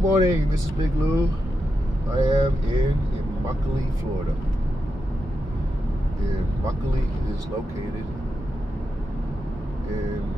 Good morning, this is Big Lou. I am in Immokalee, Florida. Immokalee is located in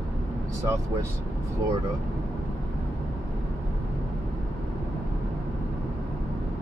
southwest Florida.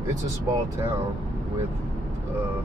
It's a small town with, uh,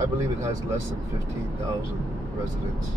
I believe it has less than 15,000 residents.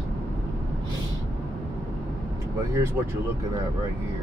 But here's what you're looking at right here.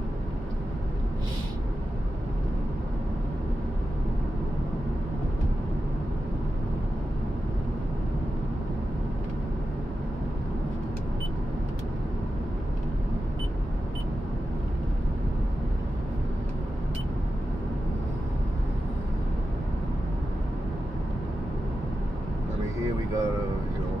Here we got a, you know,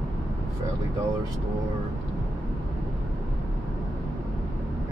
Family Dollar store,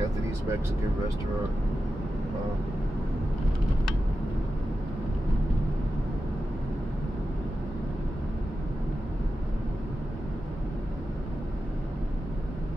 Anthony's Mexican restaurant. Um,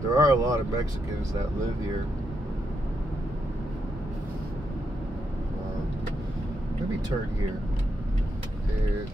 there are a lot of Mexicans that live here. Um, let me turn here and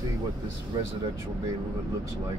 see what this residential neighborhood looks like.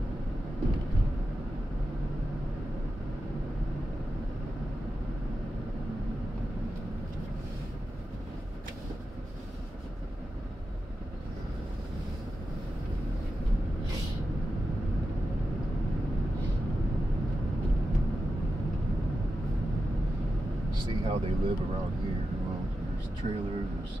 See how they live around here. You know, there's trailers, there's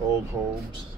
old homes.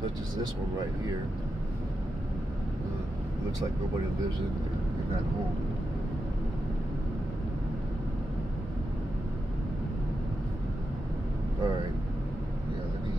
Such as this one right here. Uh, looks like nobody lives in, in that home. All right. Yeah, let me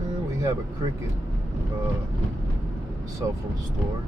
And we have a Cricket uh, cell phone store.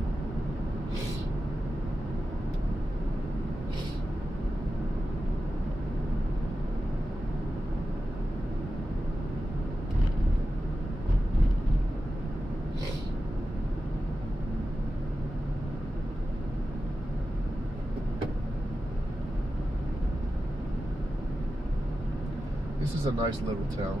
This is a nice little town.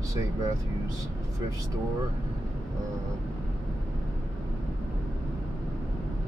St. Matthew's thrift store. Um,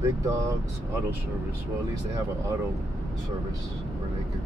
Big Dogs Auto Service. Well, at least they have an auto service where they can,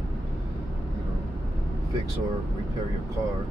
you know, fix or repair your car.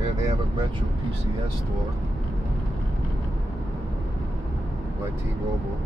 And they have a Metro PCS store. By T-Mobile.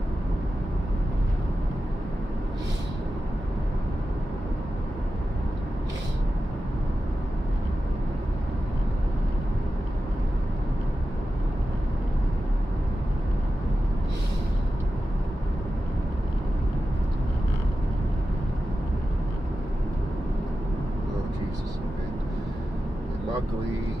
Immokalee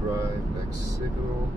Drive, next signal.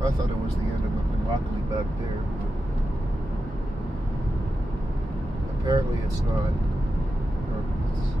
I thought it was the end of Immokalee back there. Apparently it's not. It's,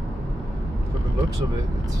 from the looks of it, it's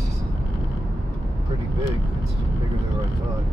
pretty big. It's bigger than I thought.